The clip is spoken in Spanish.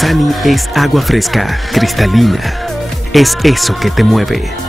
Sani es agua fresca, cristalina. Es eso que te mueve.